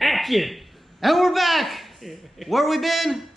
Action! And we're back! Where we been?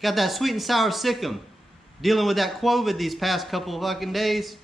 Got that sweet and sour sickum. Dealing with that COVID these past couple of fucking days.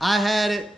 I had it.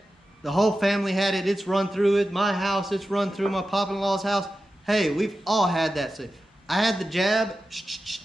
The whole family had it. It's run through it. My house, it's run through my pop-in-law's house. Hey, we've all had that. sick. I had the jab.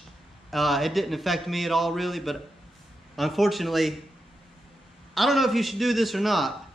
Uh, it didn't affect me at all, really, but unfortunately, I don't know if you should do this or not.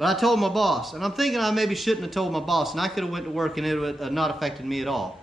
But I told my boss, and I'm thinking I maybe shouldn't have told my boss, and I could have went to work and it would have not affected me at all.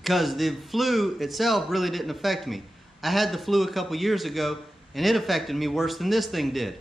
Because the flu itself really didn't affect me. I had the flu a couple years ago, and it affected me worse than this thing did.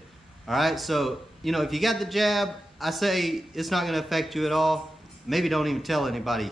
All right, so you know, if you got the jab, I say it's not going to affect you at all. Maybe don't even tell anybody.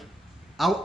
I,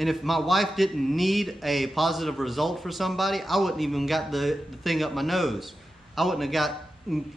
and if my wife didn't need a positive result for somebody, I wouldn't even got the, the thing up my nose. I wouldn't have got mm,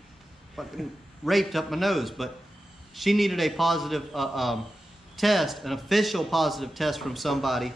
raped up my nose, but she needed a positive uh, um, test, an official positive test from somebody,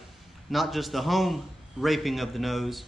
not just the home raping of the nose.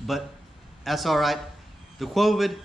But that's all right. The COVID,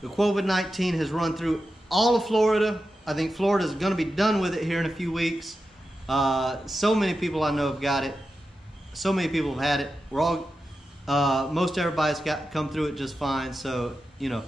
the COVID-19 has run through all of Florida. I think Florida is going to be done with it here in a few weeks. Uh, so many people I know have got it. So many people have had it. We're all, uh, most everybody's got come through it just fine. So you know,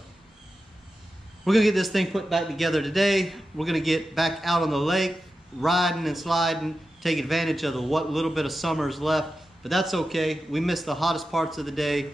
we're gonna get this thing put back together today. We're gonna get back out on the lake, riding and sliding, take advantage of the what little bit of summer is left, but that's okay. We missed the hottest parts of the day.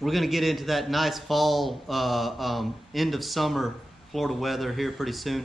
We're gonna get into that nice fall, uh, um, end of summer Florida weather here pretty soon,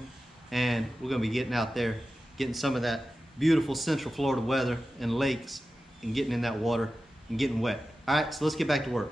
and we're gonna be getting out there, getting some of that beautiful central Florida weather and lakes, and getting in that water and getting wet. All right, so let's get back to work.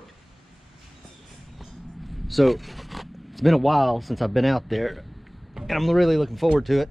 So it's been a while since I've been out there and I'm really looking forward to it.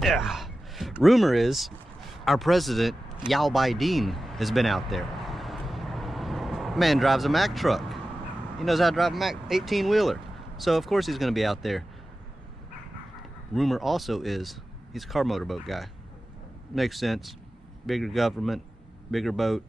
Yeah. Rumor is our president, Yao Biden, has been out there. Man drives a Mack truck. He knows how to drive a Mack 18 wheeler. So of course he's gonna be out there. Rumor also is he's a car motorboat guy. Makes sense. Bigger government, bigger boat,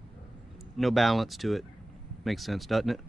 no balance to it. Makes sense, doesn't it?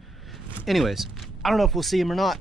Anyways, I don't know if we'll see him or not.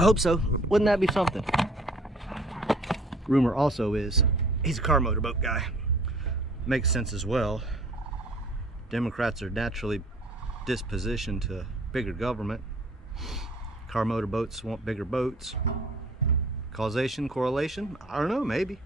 I hope so. Wouldn't that be something? Rumor also is he's a car motorboat guy. Makes sense as well. Democrats are naturally dispositioned to bigger government. Car motorboats want bigger boats. Causation, correlation? I don't know, maybe.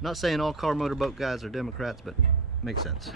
Not saying all car motorboat guys are Democrats, but makes sense.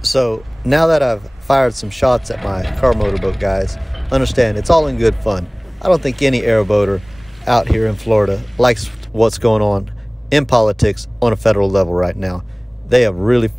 So now that I've fired some shots at my car motorboat guys, understand it's all in good fun. I don't think any airboater out here in Florida likes what's going on in politics on a federal level right now. They have really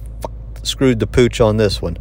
screwed the pooch on this one.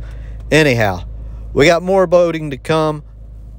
Anyhow, we got more boating to come.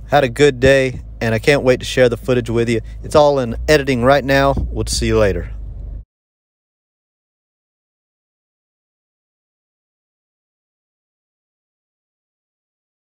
Had a good day, and I can't wait to share the footage with you. It's all in editing right now. We'll see you later.